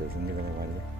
这是你个那玩意。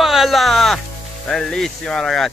Bella! Bellissima ragazzi!